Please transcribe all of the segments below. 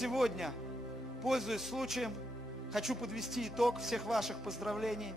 сегодня, пользуясь случаем, хочу подвести итог всех ваших поздравлений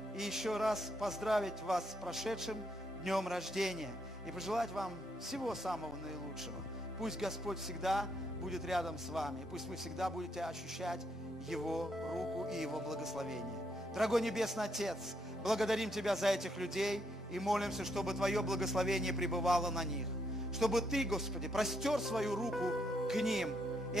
и еще раз поздравить вас с прошедшим днем рождения и пожелать вам всего самого наилучшего. Пусть Господь всегда будет рядом с вами, пусть вы всегда будете ощущать Его руку и Его благословение. Дорогой Небесный Отец, благодарим Тебя за этих людей и молимся, чтобы Твое благословение пребывало на них. Чтобы Ты, Господи, простер свою руку к ним, и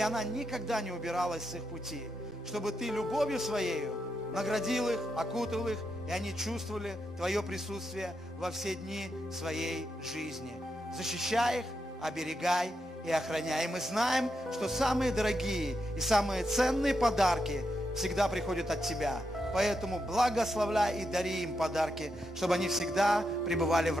она никогда не убиралась с их пути. Чтобы Ты любовью Своею наградил их, окутал их, и они чувствовали Твое присутствие во все дни своей жизни. Защищай их, оберегай и охраняй. И мы знаем, что самые дорогие и самые ценные подарки всегда приходят от Тебя. Поэтому благословляй и дари им подарки, чтобы они всегда пребывали в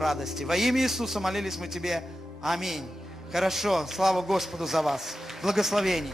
радости. Во имя Иисуса молились мы Тебе. Аминь. Хорошо. Слава Господу за вас. Благословений.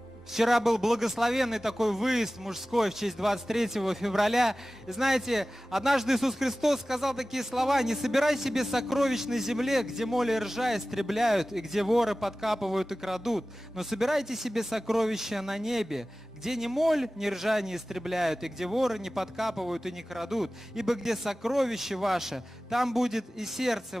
Вчера был благословенный такой выезд мужской в честь 23 февраля. И знаете, однажды Иисус Христос сказал такие слова, «Не собирай себе сокровищ на земле, где моли и ржа истребляют, и где воры подкапывают и крадут, но собирайте себе сокровища на небе, где ни моль, ни ржа не истребляют, и где воры не подкапывают и не крадут. Ибо где сокровище ваше, там будет и сердце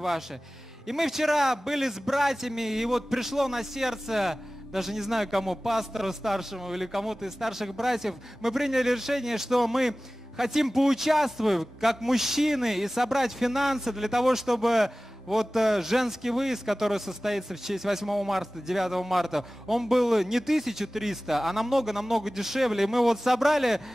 ваше». И мы вчера были с братьями, и вот пришло на сердце даже не знаю кому, пастору старшему или кому-то из старших братьев, мы приняли решение, что мы хотим поучаствовать как мужчины и собрать финансы для того, чтобы вот э, женский выезд, который состоится в честь 8 марта, 9 марта, он был не 1300, а намного-намного дешевле. И мы вот собрали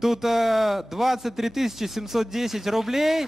тут 23 710 рублей.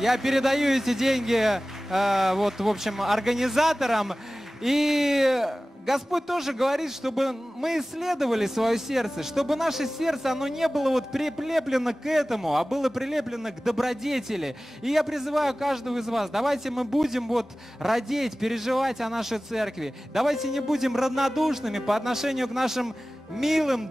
Я передаю эти деньги э, вот, в общем, организаторам. И Господь тоже говорит, чтобы мы исследовали свое сердце, чтобы наше сердце, оно не было вот прилеплено к этому, а было прилеплено к добродетели. И я призываю каждого из вас, давайте мы будем вот родить, переживать о нашей церкви. Давайте не будем равнодушными по отношению к нашим милым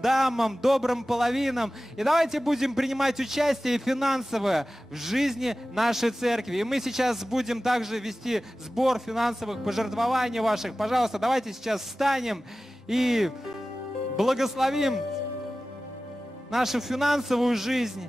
дамам, добрым половинам. И давайте будем принимать участие финансовое в жизни нашей церкви. И мы сейчас будем также вести сбор финансовых пожертвований ваших. Пожалуйста, давайте сейчас встанем и благословим нашу финансовую жизнь.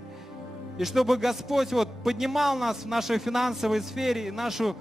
И чтобы Господь вот поднимал нас в нашей финансовой сфере и нашу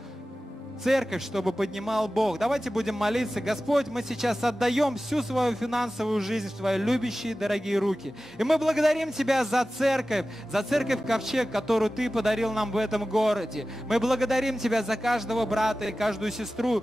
церковь, чтобы поднимал Бог. Давайте будем молиться. Господь, мы сейчас отдаем всю свою финансовую жизнь в Твои любящие, дорогие руки. И мы благодарим Тебя за церковь, за церковь Ковчег, которую Ты подарил нам в этом городе. Мы благодарим Тебя за каждого брата и каждую сестру.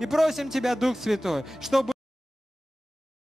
И просим Тебя, Дух Святой, чтобы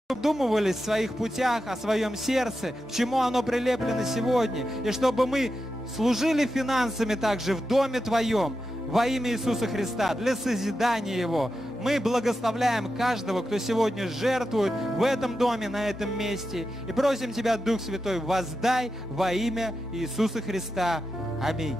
вдумывались в своих путях, о своем сердце, к чему оно прилеплено сегодня, и чтобы мы служили финансами также в Доме Твоем, во имя Иисуса Христа, для созидания Его. Мы благословляем каждого, кто сегодня жертвует в этом доме, на этом месте. И просим Тебя, Дух Святой, воздай во имя Иисуса Христа. Аминь.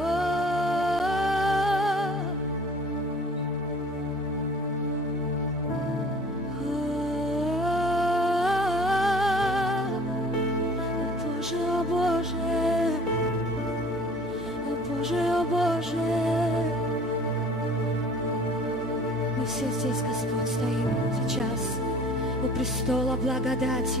Благодати.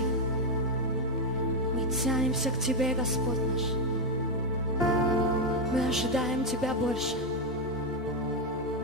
Мы тянемся к Тебе, Господь наш. Мы ожидаем Тебя больше.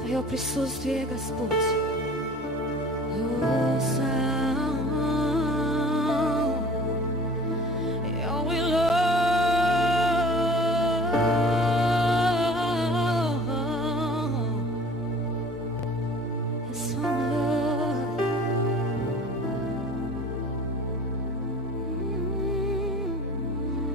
Твое присутствие, Господь.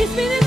Мне. Измени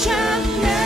shall never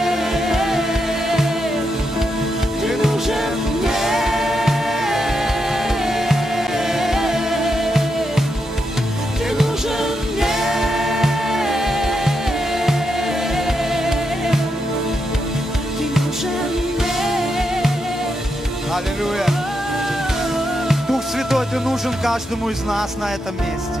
Ты нужен каждому из нас на этом месте.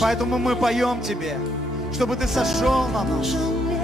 Поэтому мы поем Тебе, чтобы Ты сошел на нас,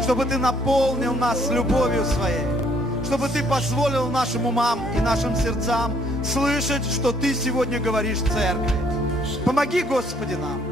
чтобы Ты наполнил нас любовью Своей, чтобы Ты позволил нашим умам и нашим сердцам слышать, что Ты сегодня говоришь в церкви. Помоги, Господи, нам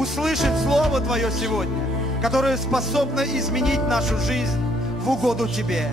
услышать Слово Твое сегодня, которое способно изменить нашу жизнь в угоду Тебе.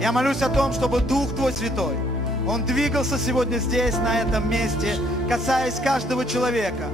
Я молюсь о том, чтобы Дух Твой Святой, Он двигался сегодня здесь, на этом месте, касаясь каждого человека,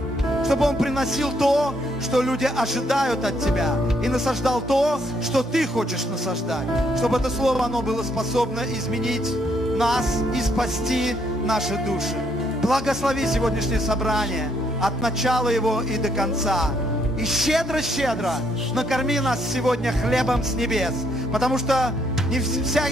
чтобы Он приносил то, что люди ожидают от Тебя, и насаждал то, что Ты хочешь насаждать, чтобы это Слово, оно было способно изменить нас и спасти наши души. Благослови сегодняшнее собрание от начала его и до конца. И щедро-щедро накорми нас сегодня хлебом с небес, потому что не, вся,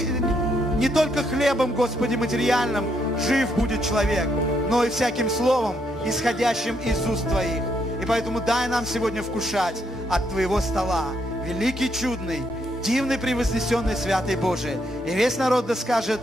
не только хлебом, Господи, материальным жив будет человек, но и всяким словом, исходящим из уст Твоих. И поэтому дай нам сегодня вкушать от Твоего стола, великий, чудный, дивный, превознесенный, святый Божий. И весь народ да скажет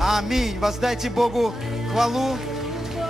Аминь. Воздайте Богу хвалу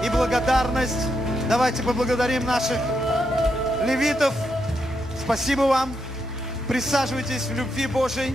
и благодарность. Давайте поблагодарим наших левитов. Спасибо вам. Присаживайтесь в любви Божией.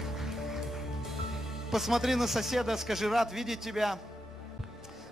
Посмотри на соседа, скажи, рад видеть тебя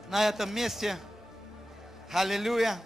на этом месте. Аллилуйя.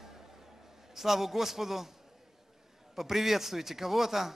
Слава Господу. Поприветствуйте кого-то.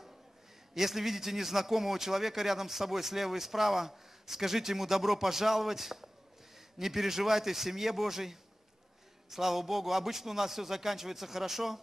Если видите незнакомого человека рядом с собой, слева и справа, скажите ему добро пожаловать. Не переживай, ты в семье Божьей. Слава Богу. Обычно у нас все заканчивается хорошо.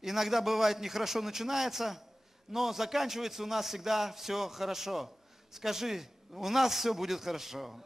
Иногда бывает нехорошо начинается, но заканчивается у нас всегда все хорошо. Скажи, у нас все будет хорошо.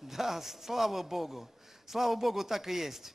Да, слава Богу. Слава Богу, так и есть.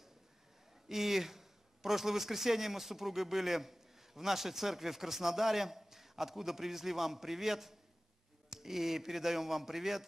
И прошлое воскресенье мы с супругой были в нашей церкви в Краснодаре, откуда привезли вам привет. И передаем вам привет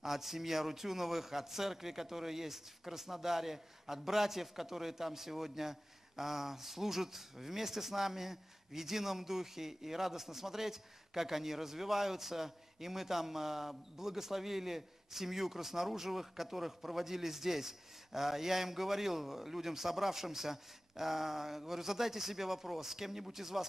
от семьи Арутюновых, от церкви, которая есть в Краснодаре, от братьев, которые там сегодня а, служат вместе с нами в едином духе. И радостно смотреть, как они развиваются. И мы там а, благословили семью Красноружевых, которых проводили здесь. А, я им говорил, людям собравшимся, говорю, задайте себе вопрос, с кем-нибудь из вас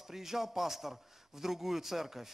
приезжал пастор в другую церковь?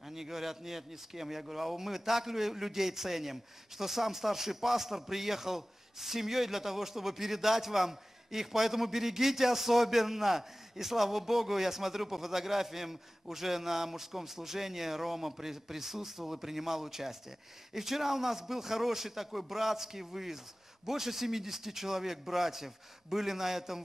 Они говорят, нет, ни с кем. Я говорю, а мы так людей ценим, что сам старший пастор приехал с семьей для того, чтобы передать вам их, поэтому берегите особенно. И слава Богу, я смотрю по фотографиям уже на мужском служении, Рома присутствовал и принимал участие. И вчера у нас был хороший такой братский выезд. Больше 70 человек, братьев, были на этом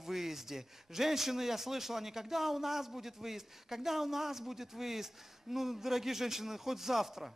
выезде. Женщины, я слышал, они, когда у нас будет выезд, когда у нас будет выезд. Ну, дорогие женщины, хоть завтра.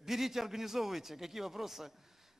Берите, организовывайте. Какие вопросы?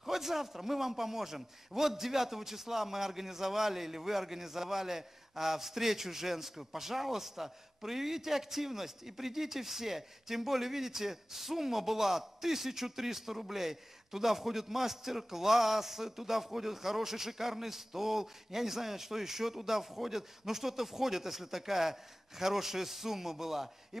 Хоть завтра, мы вам поможем. Вот 9 числа мы организовали, или вы организовали а, встречу женскую. Пожалуйста, проявите активность и придите все. Тем более, видите, сумма была 1300 рублей. Туда входят мастер-классы, туда входит хороший шикарный стол. Я не знаю, что еще туда входит. Но что-то входит, если такая хорошая сумма была. И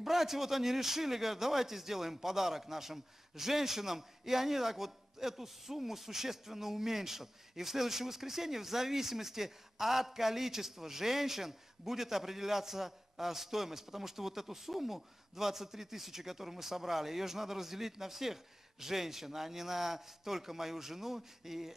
братья вот они решили, говорят, давайте сделаем подарок нашим женщинам. И они так вот эту сумму существенно уменьшат. И в следующее воскресенье в зависимости от количества женщин будет определяться а, стоимость. Потому что вот эту сумму, 23 тысячи, которую мы собрали, ее же надо разделить на всех женщин, а не на только мою жену и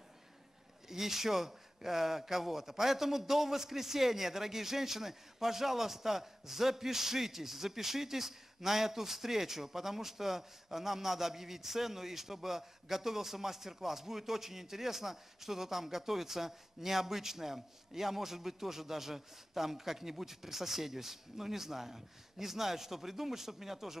еще э, кого-то. Поэтому до воскресенья, дорогие женщины, пожалуйста, запишитесь, запишитесь на эту встречу, потому что э, нам надо объявить цену и чтобы готовился мастер-класс. Будет очень интересно, что-то там готовится необычное. Я, может быть, тоже даже там как-нибудь присоседюсь. Ну, не знаю. Не знаю, что придумать, чтобы меня тоже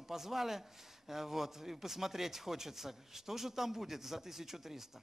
позвали. Э, вот, и посмотреть хочется, что же там будет за 1300.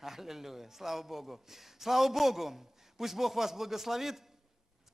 Аллилуйя. Слава Богу. Слава Богу. Пусть Бог вас благословит.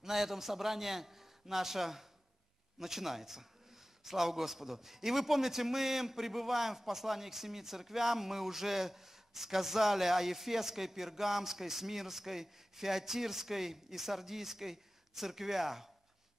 На этом собрание наше начинается. Слава Господу. И вы помните, мы пребываем в послании к семи церквям. Мы уже сказали о Ефесской, Пергамской, Смирской, Феатирской и Сардийской церквях.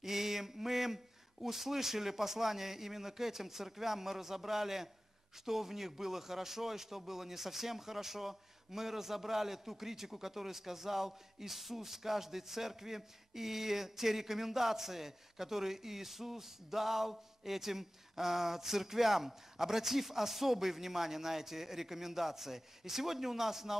И мы услышали послание именно к этим церквям. Мы разобрали, что в них было хорошо и что было не совсем хорошо. Мы разобрали ту критику, которую сказал Иисус каждой церкви, и те рекомендации, которые Иисус дал этим э, церквям, обратив особое внимание на эти рекомендации. И сегодня у нас на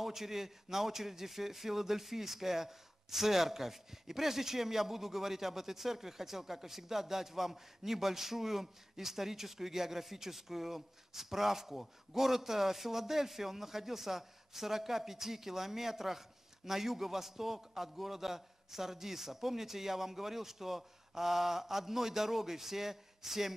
очереди, на очереди филадельфийская церковь. И прежде чем я буду говорить об этой церкви, хотел, как и всегда, дать вам небольшую историческую географическую справку. Город э, Филадельфия, он находился в 45 километрах на юго-восток от города Сардиса. Помните, я вам говорил, что а, одной дорогой все семь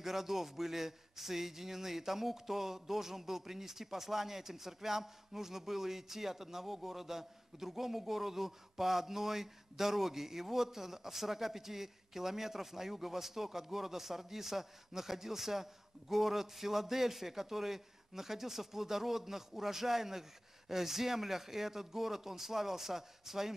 городов были соединены. И тому, кто должен был принести послание этим церквям, нужно было идти от одного города к другому городу по одной дороге. И вот в 45 километров на юго-восток от города Сардиса находился город Филадельфия, который находился в плодородных, урожайных э, землях, и этот город, он славился своим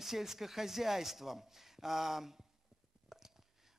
сельскохозяйством. А,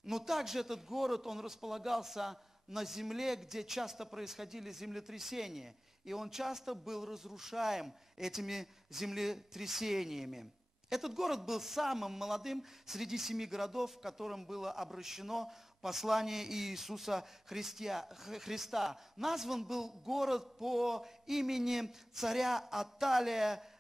но также этот город, он располагался на земле, где часто происходили землетрясения. И он часто был разрушаем этими землетрясениями. Этот город был самым молодым среди семи городов, в котором было обращено послание Иисуса Христия, Христа. Назван был город по имени царя Аталия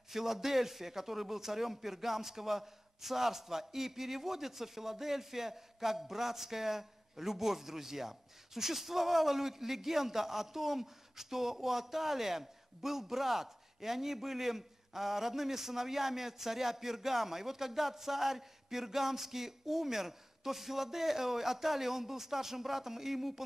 Филадельфия, который был царем Пергамского царства. И переводится Филадельфия как братская любовь, друзья. Существовала легенда о том, что у Аталия был брат, и они были а, родными сыновьями царя Пергама. И вот когда царь Пергамский умер, то Филаде... Э, Аталия, он был старшим братом, и ему по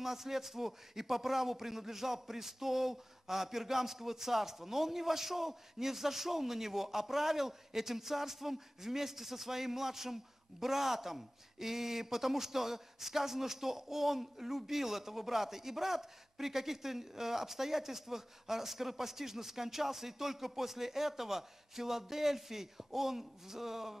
наследству и по праву принадлежал престол а, Пергамского царства. Но он не вошел, не взошел на него, а правил этим царством вместе со своим младшим братом. И потому что сказано, что он любил этого брата. И брат при каких-то э, обстоятельствах э, скоропостижно скончался. И только после этого Филадельфий, он, э,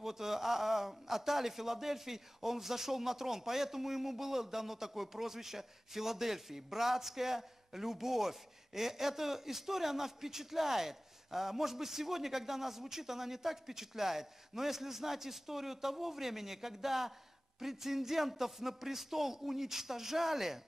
вот а, а, Атали Филадельфий, он взошел на трон. Поэтому ему было дано такое прозвище Филадельфии. Братская любовь. И эта история, она впечатляет. А, может быть, сегодня, когда она звучит, она не так впечатляет. Но если знать историю того времени, когда претендентов на престол уничтожали,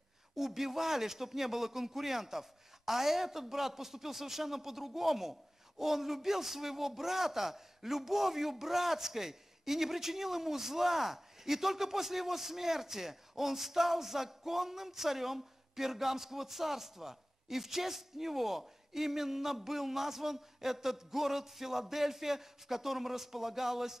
убивали, чтобы не было конкурентов, а этот брат поступил совершенно по-другому. Он любил своего брата любовью братской и не причинил ему зла. И только после его смерти он стал законным царем Пергамского царства. И в честь него именно был назван этот город Филадельфия, в котором располагалась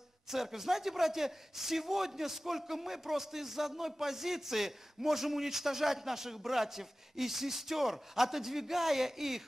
церковь. Знаете, братья, сегодня сколько мы просто из-за одной позиции можем уничтожать наших братьев и сестер, отодвигая их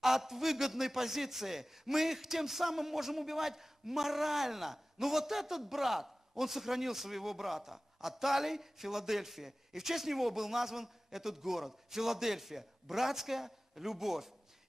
от выгодной позиции. Мы их тем самым можем убивать морально. Но вот этот брат, он сохранил своего брата. Аталий, Филадельфия. И в честь него был назван этот город. Филадельфия. Братская любовь.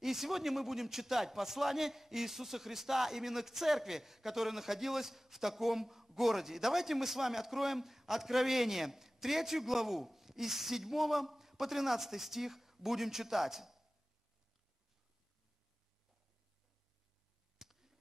И сегодня мы будем читать послание Иисуса Христа именно к церкви, которая находилась в таком городе. И давайте мы с вами откроем Откровение, третью главу, из 7 по 13 стих будем читать.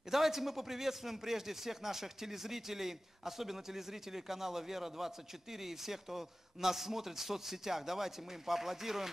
И давайте мы поприветствуем прежде всех наших телезрителей, особенно телезрителей канала Вера24 и всех, кто нас смотрит в соцсетях. Давайте мы им поаплодируем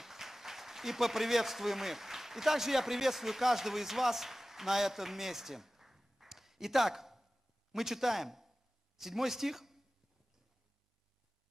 и поприветствуем их. И также я приветствую каждого из вас на этом месте. Итак, мы читаем седьмой стих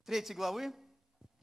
третьей главы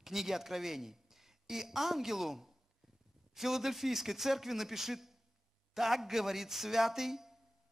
книги Откровений. «И ангелу Филадельфийской церкви напиши, так говорит святый,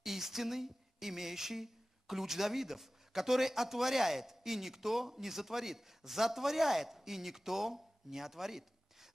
истинный, имеющий ключ Давидов, который отворяет, и никто не затворит, затворяет, и никто не отворит.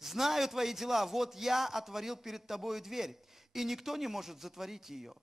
Знаю твои дела, вот я отворил перед тобою дверь, и никто не может затворить ее.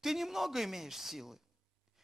Ты немного имеешь силы,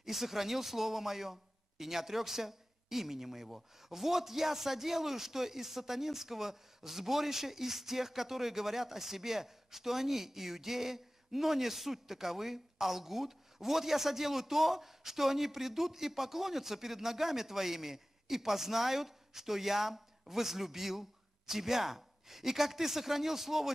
и сохранил слово мое, и не отрекся имени моего. Вот я соделаю, что из сатанинского сборища, из тех, которые говорят о себе, что они иудеи, но не суть таковы, а лгут. Вот я соделаю то, что они придут и поклонятся перед ногами твоими, и познают, что я возлюбил тебя. И как ты сохранил слово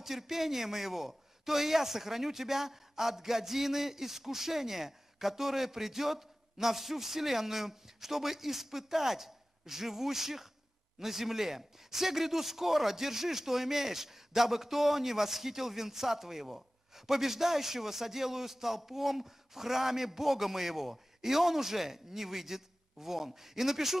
терпения моего, то и я сохраню тебя от годины искушения, которое придет на всю вселенную, чтобы испытать живущих на земле. Все гряду скоро, держи, что имеешь, дабы кто не восхитил венца твоего. Побеждающего соделаю столпом в храме Бога моего, и он уже не выйдет вон. И напишу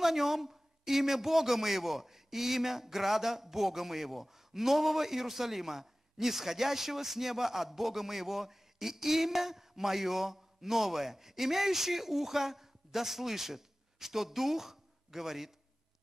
на нем имя Бога моего и имя града Бога моего, нового Иерусалима, нисходящего с неба от Бога моего, и имя мое новое. Имеющий ухо да слышит, что Дух говорит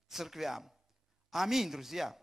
церквям. Аминь, друзья.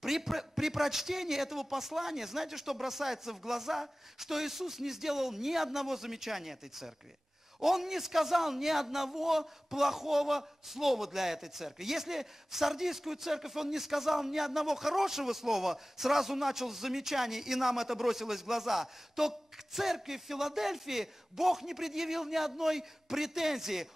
При, при прочтении этого послания, знаете, что бросается в глаза? Что Иисус не сделал ни одного замечания этой церкви. Он не сказал ни одного плохого слова для этой церкви. Если в Сардийскую церковь он не сказал ни одного хорошего слова, сразу начал с замечаний, и нам это бросилось в глаза, то к церкви в Филадельфии Бог не предъявил ни одной претензии.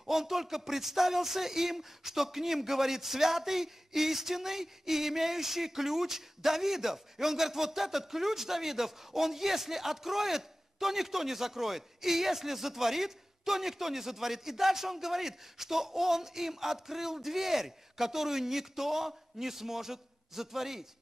Он только представился им, что к ним говорит святый, истинный и имеющий ключ Давидов. И он говорит, вот этот ключ Давидов, он если откроет, то никто не закроет. И если затворит, то никто не затворит. И дальше он говорит, что он им открыл дверь, которую никто не сможет затворить.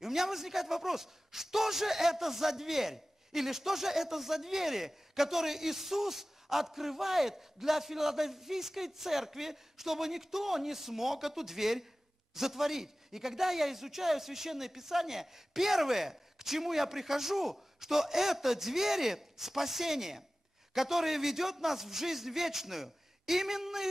И у меня возникает вопрос, что же это за дверь? Или что же это за двери, которые Иисус открывает для филадельфийской церкви, чтобы никто не смог эту дверь затворить. И когда я изучаю Священное Писание, первое, к чему я прихожу, что это двери спасения – которая ведет нас в жизнь вечную. Именно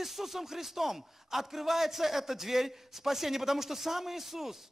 Иисусом Христом открывается эта дверь спасения, потому что сам Иисус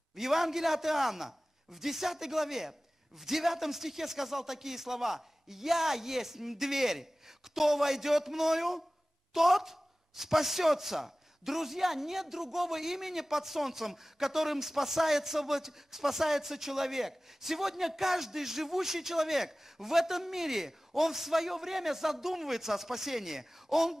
в Евангелии от Иоанна, в 10 главе, в 9 стихе сказал такие слова. «Я есть дверь. Кто войдет мною, тот спасется». Друзья, нет другого имени под солнцем, которым спасается, спасается человек. Сегодня каждый живущий человек в этом мире, он в свое время задумывается о спасении. Он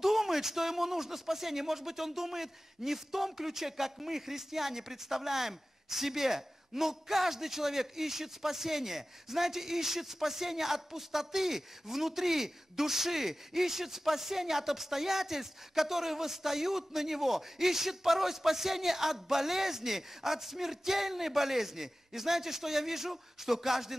думает, что ему нужно спасение. Может быть, он думает не в том ключе, как мы, христиане, представляем себе, но каждый человек ищет спасение. Знаете, ищет спасение от пустоты внутри души. Ищет спасение от обстоятельств, которые восстают на него. Ищет порой спасение от болезни, от смертельной болезни. И знаете, что я вижу? Что каждый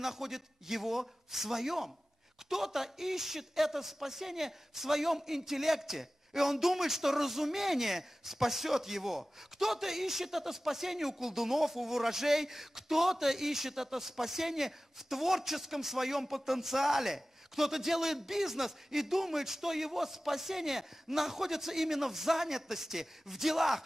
находит его в своем. Кто-то ищет это спасение в своем интеллекте. И он думает, что разумение спасет его. Кто-то ищет это спасение у колдунов, у ворожей. Кто-то ищет это спасение в творческом своем потенциале. Кто-то делает бизнес и думает, что его спасение находится именно в занятости, в делах.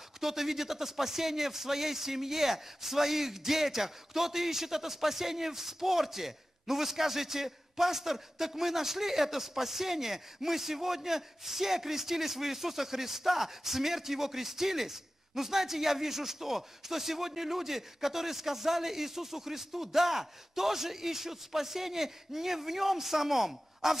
Кто-то видит это спасение в своей семье, в своих детях. Кто-то ищет это спасение в спорте. Ну вы скажете, пастор, так мы нашли это спасение. Мы сегодня все крестились в Иисуса Христа, в смерть Его крестились. Но знаете, я вижу что? Что сегодня люди, которые сказали Иисусу Христу, да, тоже ищут спасение не в Нем самом, а в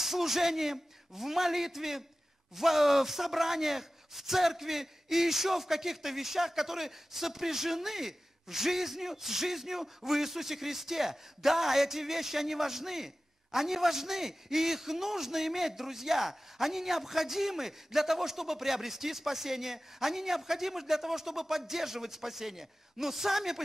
служении, в молитве, в, э, в собраниях, в церкви и еще в каких-то вещах, которые сопряжены жизнью, с жизнью в Иисусе Христе. Да, эти вещи, они важны. Они важны, и их нужно иметь, друзья. Они необходимы для того, чтобы приобрести спасение. Они необходимы для того, чтобы поддерживать спасение. Но сами по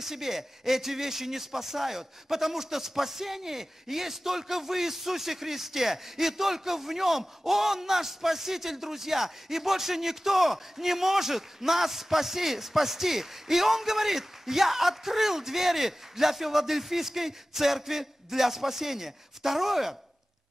себе эти вещи не спасают, потому что спасение есть только в Иисусе Христе, и только в Нем. Он наш Спаситель, друзья, и больше никто не может нас спаси, спасти. И Он говорит, я открыл двери для Филадельфийской церкви для спасения. Второе,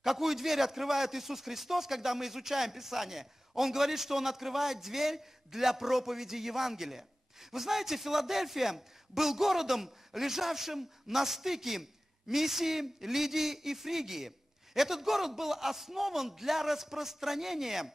какую дверь открывает Иисус Христос, когда мы изучаем Писание? Он говорит, что Он открывает дверь для проповеди Евангелия. Вы знаете, Филадельфия был городом, лежавшим на стыке Миссии, Лидии и Фригии. Этот город был основан для распространения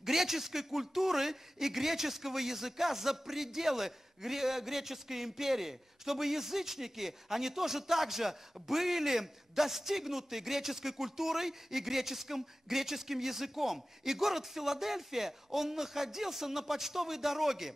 греческой культуры и греческого языка за пределы греческой империи, чтобы язычники, они тоже также были достигнуты греческой культурой и греческим, греческим языком. И город Филадельфия, он находился на почтовой дороге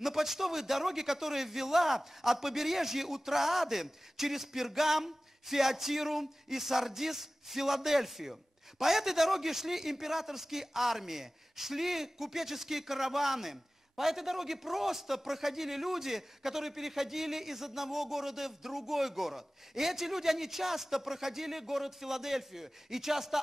на почтовой дороге, которая вела от побережья Утраады через Пергам, Фиатиру и Сардис в Филадельфию. По этой дороге шли императорские армии, шли купеческие караваны. По этой дороге просто проходили люди, которые переходили из одного города в другой город. И эти люди, они часто проходили город Филадельфию и часто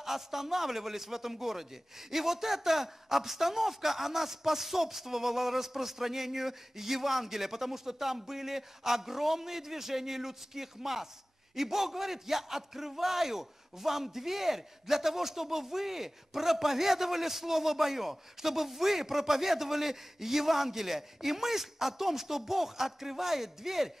останавливались в этом городе. И вот эта обстановка, она способствовала распространению Евангелия, потому что там были огромные движения людских масс. И Бог говорит, я открываю вам дверь для того, чтобы вы проповедовали Слово Мое, чтобы вы проповедовали Евангелие. И мысль о том, что Бог открывает дверь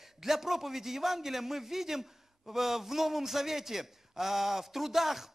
для проповеди Евангелия, мы видим в Новом Завете, а, в трудах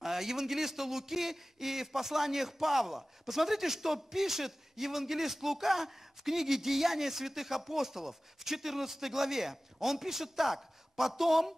а, евангелиста Луки и в посланиях Павла. Посмотрите, что пишет евангелист Лука в книге «Деяния святых апостолов» в 14 главе. Он пишет так. «Потом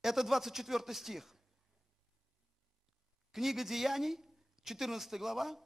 это 24 стих. Книга Деяний, 14 глава,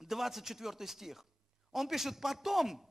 24 стих. Он пишет, потом,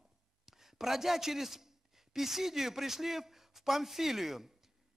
пройдя через Писидию, пришли в Памфилию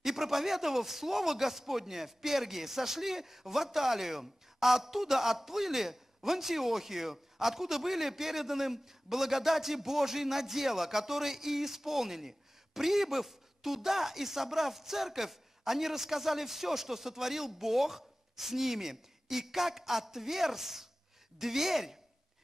и, проповедовав Слово Господне в Пергии, сошли в Аталию, а оттуда отплыли в Антиохию, откуда были переданы благодати Божьей на дело, которые и исполнили. Прибыв туда и собрав церковь, они рассказали все, что сотворил Бог с ними. И как отверз дверь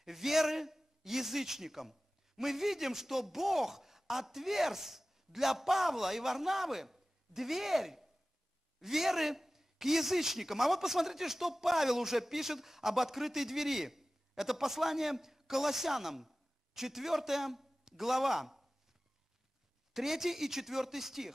веры язычникам. Мы видим, что Бог отверз для Павла и Варнавы дверь веры к язычникам. А вот посмотрите, что Павел уже пишет об открытой двери. Это послание Колоссянам, 4 глава. Третий и четвертый стих.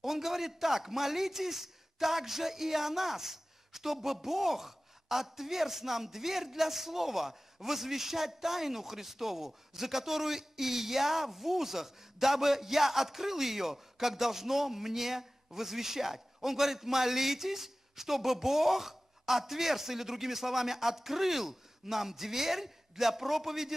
Он говорит так, молитесь также и о нас, чтобы Бог отверз нам дверь для слова, возвещать тайну Христову, за которую и я в вузах, дабы я открыл ее, как должно мне возвещать. Он говорит, молитесь, чтобы Бог отверз, или другими словами, открыл нам дверь для проповеди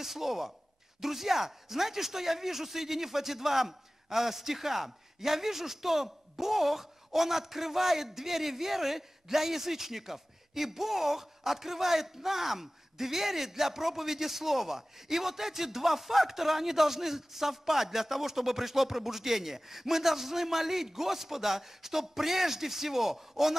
слова. Друзья, знаете, что я вижу, соединив эти два э, стиха, я вижу, что Бог, Он открывает двери веры для язычников. И Бог открывает нам двери для проповеди слова. И вот эти два фактора, они должны совпать для того, чтобы пришло пробуждение. Мы должны молить Господа, чтобы прежде всего Он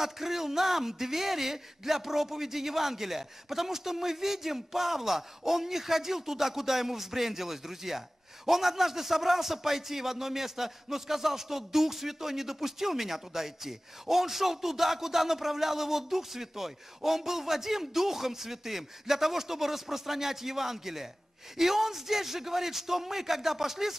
открыл нам двери для проповеди Евангелия. Потому что мы видим Павла, он не ходил туда, куда ему взбрендилось, друзья. Он однажды собрался пойти в одно место, но сказал, что Дух Святой не допустил меня туда идти. Он шел туда, куда направлял его Дух Святой. Он был Вадим Духом Святым для того, чтобы распространять Евангелие. И он здесь же говорит, что мы, когда пошли с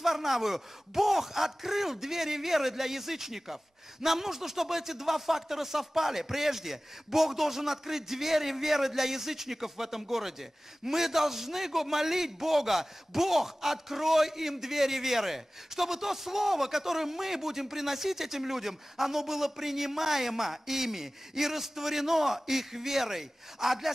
Варнавою, Бог открыл двери веры для язычников. Нам нужно, чтобы эти два фактора совпали. Прежде Бог должен открыть двери веры для язычников в этом городе. Мы должны молить Бога, Бог, открой им двери веры. Чтобы то слово, которое мы будем приносить этим людям, оно было принимаемо ими и растворено их верой. А для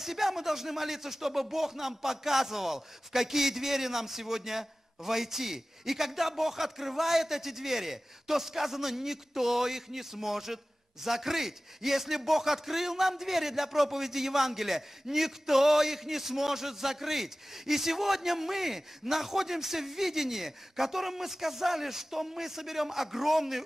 себя мы должны молиться, чтобы Бог нам показывал, в какие двери нам сегодня войти. И когда Бог открывает эти двери, то сказано, никто их не сможет закрыть. Если Бог открыл нам двери для проповеди Евангелия, никто их не сможет закрыть. И сегодня мы находимся в видении, которым мы сказали, что мы соберем огромный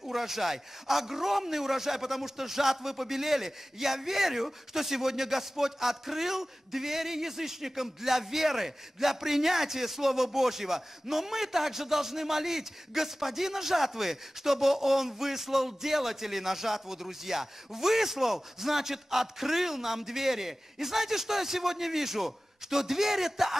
урожай. Огромный урожай, потому что жатвы побелели. Я верю, что сегодня Господь открыл двери язычникам для веры, для принятия Слова Божьего. Но мы также должны молить Господина жатвы, чтобы Он выслал делателей на жатву, друзья друзья. Выслал, значит, открыл нам двери. И знаете, что я сегодня вижу? Что двери-то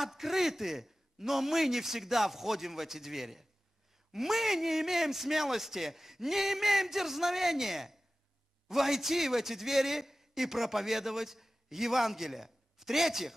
открыты, но мы не всегда входим в эти двери. Мы не имеем смелости, не имеем дерзновения войти в эти двери и проповедовать Евангелие. В-третьих,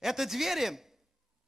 это двери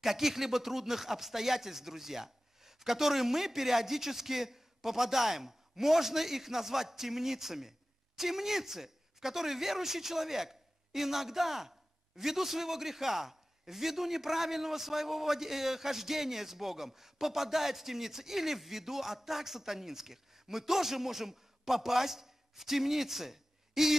каких-либо трудных обстоятельств, друзья, в которые мы периодически попадаем. Можно их назвать темницами темницы, в которой верующий человек иногда ввиду своего греха, ввиду неправильного своего э, хождения с Богом, попадает в темницы или ввиду атак сатанинских. мы тоже можем попасть в темницы. И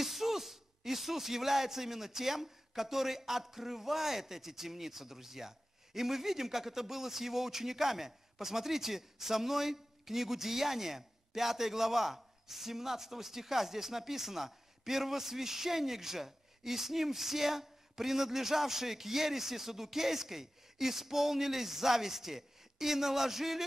Иисус, Иисус является именно тем, который открывает эти темницы, друзья. И мы видим, как это было с его учениками. Посмотрите со мной книгу Деяния, 5 глава, 17 стиха. Здесь написано, «Первосвященник же, и с ним все, принадлежавшие к ереси Садукейской, исполнились зависти и наложили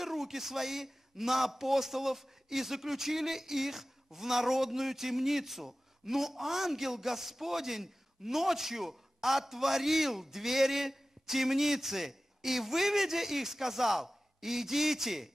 руки свои на апостолов и заключили их в народную темницу. Но ангел Господень ночью отворил двери темницы и, выведя их, сказал, идите,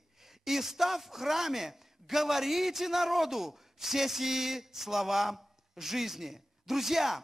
и став в храме, говорите народу все сии слова жизни. Друзья,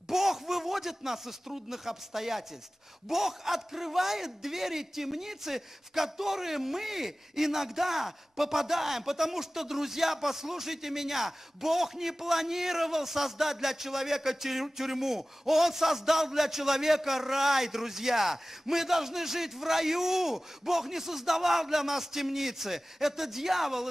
Бог выводит нас из трудных обстоятельств. Бог открывает двери темницы, в которые мы иногда попадаем. Потому что, друзья, послушайте меня, Бог не планировал создать для человека тюрьму. Он создал для человека рай, друзья. Мы должны жить в раю. Бог не создавал для нас темницы. Это дьявол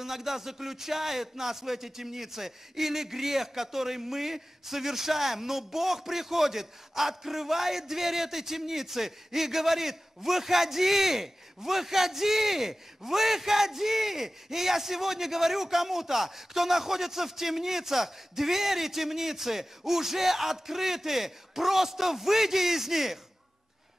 иногда заключает нас в эти темницы. Или грех, который мы совершаем. Но Бог приходит, открывает двери этой темницы и говорит, выходи, выходи, выходи. И я сегодня говорю кому-то, кто находится в темницах, двери темницы уже открыты, просто выйди из них.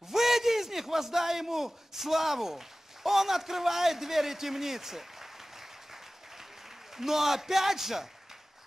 Выйди из них, воздай ему славу. Он открывает двери темницы. Но опять же,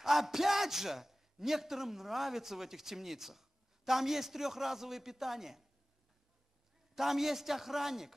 опять же, Некоторым нравится в этих темницах. Там есть трехразовое питание. Там есть охранник.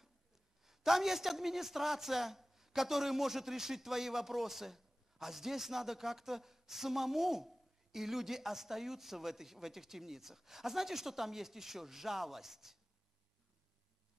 Там есть администрация, которая может решить твои вопросы. А здесь надо как-то самому. И люди остаются в этих, в этих темницах. А знаете, что там есть еще? Жалость.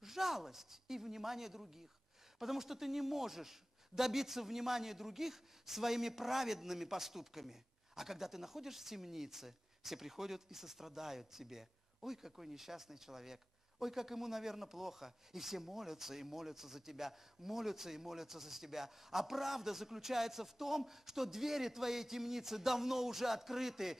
Жалость и внимание других. Потому что ты не можешь добиться внимания других своими праведными поступками. А когда ты находишься в темнице, все приходят и сострадают тебе. Ой, какой несчастный человек. Ой, как ему, наверное, плохо. И все молятся и молятся за тебя, молятся и молятся за тебя. А правда заключается в том, что двери твоей темницы давно уже открыты.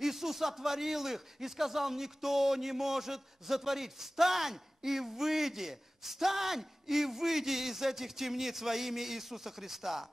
Иисус отворил их и сказал, никто не может затворить. Встань и выйди. Встань и выйди из этих темниц во имя Иисуса Христа.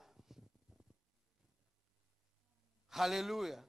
Аллилуйя.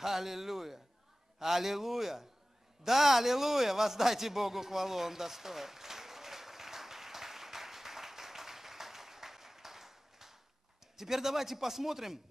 Аллилуйя. Аллилуйя. Да, аллилуйя. Воздайте Богу хвалу, Он достоин. Теперь давайте посмотрим,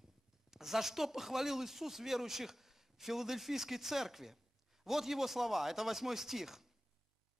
за что похвалил Иисус верующих в Филадельфийской церкви. Вот его слова, это восьмой стих.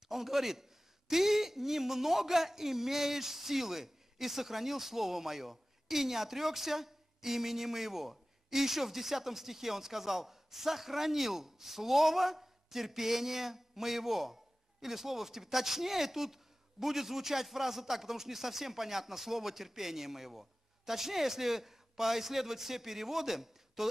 Он говорит, ты немного имеешь силы и сохранил Слово Мое, и не отрекся имени Моего. И еще в 10 стихе он сказал, сохранил слово терпения моего. Или слово в Точнее, тут будет звучать фраза так, потому что не совсем понятно слово терпения моего. Точнее, если поисследовать все переводы, то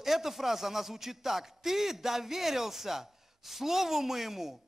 эта фраза, она звучит так. Ты доверился слову моему,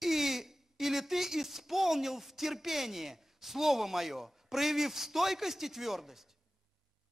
и, или ты исполнил в терпении слово мое, проявив стойкость и твердость.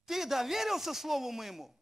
Ты доверился слову моему,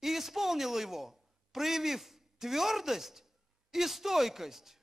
и исполнил его, проявив твердость и стойкость.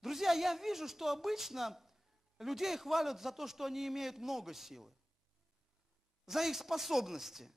Друзья, я вижу, что обычно людей хвалят за то, что они имеют много силы, за их способности,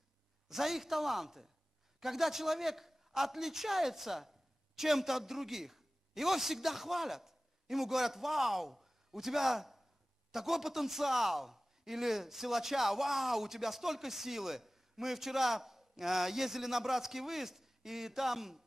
за их таланты. Когда человек отличается чем-то от других, его всегда хвалят. Ему говорят, вау, у тебя такой потенциал. Или силача, вау, у тебя столько силы. Мы вчера э, ездили на братский выезд, и там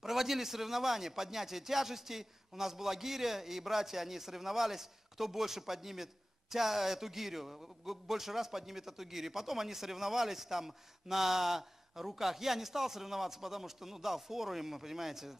проводили соревнования поднятия тяжестей. У нас была гиря, и братья, они соревновались, кто больше поднимет тя, эту гирю, больше раз поднимет эту гирю. Потом они соревновались там на руках. Я не стал соревноваться, потому что, ну, дал фору им, понимаете. Это.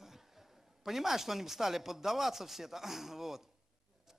Понимаю, что они стали поддаваться все там, вот.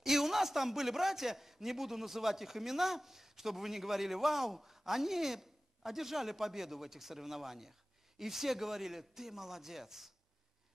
И у нас там были братья, не буду называть их имена, чтобы вы не говорили, вау, они одержали победу в этих соревнованиях. И все говорили, ты молодец.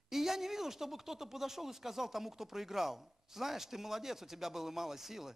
И я не видел, чтобы кто-то подошел и сказал тому, кто проиграл, знаешь, ты молодец, у тебя было мало силы.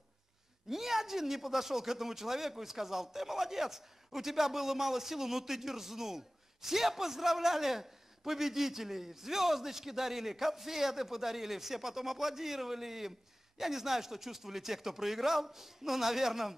Ни один не подошел к этому человеку и сказал, ты молодец, у тебя было мало силы, но ты дерзнул. Все поздравляли победителей, звездочки дарили, конфеты подарили, все потом аплодировали им. Я не знаю, что чувствовали те, кто проиграл, но, наверное,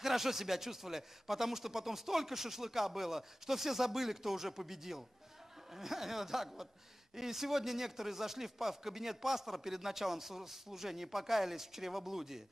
хорошо себя чувствовали, потому что потом столько шашлыка было, что все забыли, кто уже победил. Вот так вот. И сегодня некоторые зашли в кабинет пастора перед началом служения и покаялись в чревоблудии.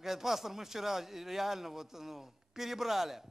Говорят, пастор, мы вчера реально вот, ну, перебрали.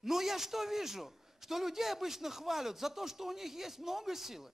Но я что вижу? Что людей обычно хвалят за то, что у них есть много силы,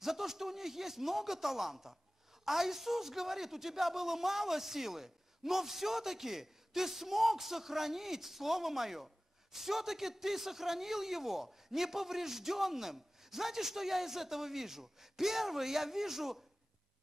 за то, что у них есть много таланта. А Иисус говорит, у тебя было мало силы, но все-таки ты смог сохранить Слово Мое. Все-таки ты сохранил его неповрежденным. Знаете, что я из этого вижу? Первое, я вижу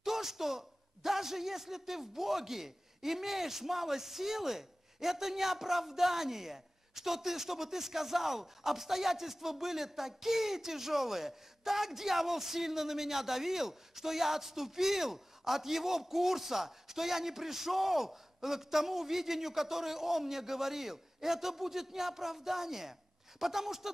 то, что даже если ты в Боге имеешь мало силы, это не оправдание, что ты, чтобы ты сказал, обстоятельства были такие тяжелые, так дьявол сильно на меня давил, что я отступил от его курса, что я не пришел к тому видению, которое Он мне говорил. Это будет не оправдание. Потому что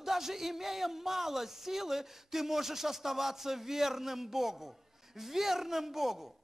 даже имея мало силы, ты можешь оставаться верным Богу. Верным Богу.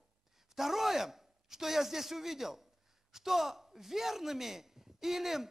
Второе, что я здесь увидел, что верными или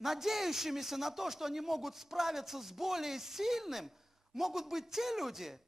надеющимися на то, что они могут справиться с более сильным, могут быть те люди,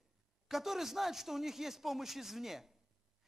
которые знают, что у них есть помощь извне.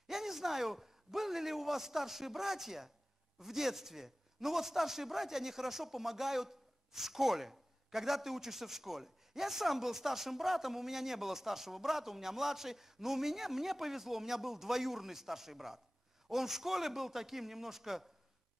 Я не знаю, были ли у вас старшие братья в детстве? Ну вот старшие братья, они хорошо помогают в школе, когда ты учишься в школе. Я сам был старшим братом, у меня не было старшего брата, у меня младший, но у меня, мне повезло, у меня был двоюрный старший брат. Он в школе был таким немножко,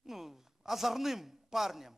ну, озорным парнем.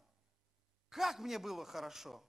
Как мне было хорошо.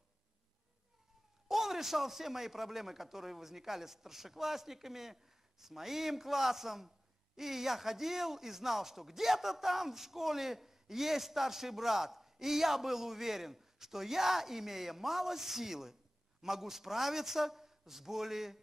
Он решал все мои проблемы, которые возникали с старшеклассниками, с моим классом. И я ходил и знал, что где-то там в школе есть старший брат. И я был уверен, что я, имея мало силы, могу справиться с более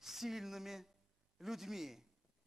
сильными людьми.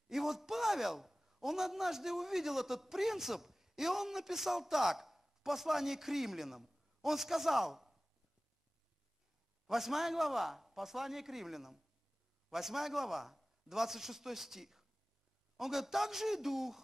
И вот Павел, он однажды увидел этот принцип, и он написал так в послании к римлянам. Он сказал, восьмая глава, послание к римлянам, восьмая глава, 26 стих. Он говорит, так же и Дух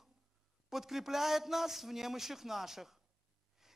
подкрепляет нас в немощах наших.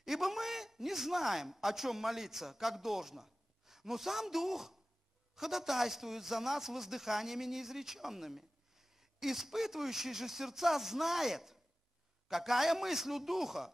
Ибо мы не знаем, о чем молиться, как должно. Но сам Дух ходатайствует за нас воздыханиями неизреченными. Испытывающий же сердца знает, какая мысль у Духа,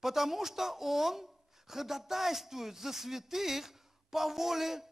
потому что Он ходатайствует за святых по воле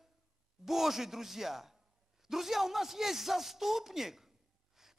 Божьей, друзья. Друзья, у нас есть заступник –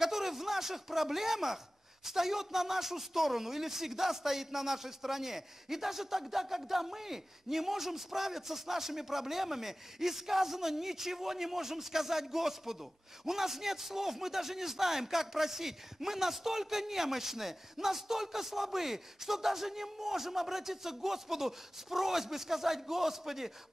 который в наших проблемах встает на нашу сторону или всегда стоит на нашей стороне. И даже тогда, когда мы не можем справиться с нашими проблемами, и сказано, ничего не можем сказать Господу. У нас нет слов, мы даже не знаем, как просить. Мы настолько немощны, настолько слабы, что даже не можем обратиться к Господу с просьбой сказать, Господи,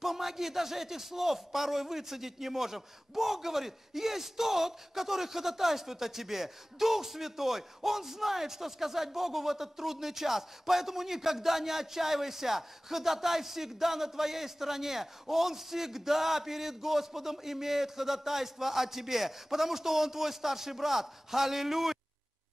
помоги. Даже этих слов порой выцедить не можем. Бог говорит, есть тот, который ходатайствует о тебе. Дух Святой, Он знает, знает, что сказать Богу в этот трудный час. Поэтому никогда не отчаивайся. Ходатай всегда на твоей стороне. Он всегда перед Господом имеет ходатайство о тебе. Потому что он твой старший брат. Аллилуйя.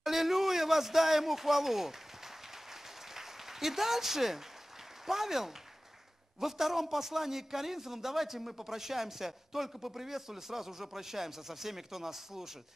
Аллилуйя, воздай ему хвалу. И дальше Павел во втором послании к Коринфянам, давайте мы попрощаемся, только поприветствовали, сразу уже прощаемся со всеми, кто нас слушает.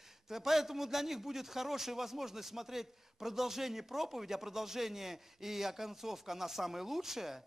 Поэтому для них будет хорошая возможность смотреть продолжение проповеди, а продолжение и оконцовка, она самая лучшая.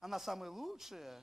Она самая лучшая.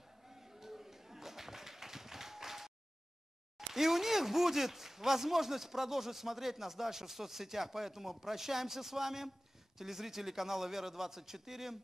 И у них будет возможность продолжить смотреть нас дальше в соцсетях. Поэтому прощаемся с вами, телезрители канала Вера 24.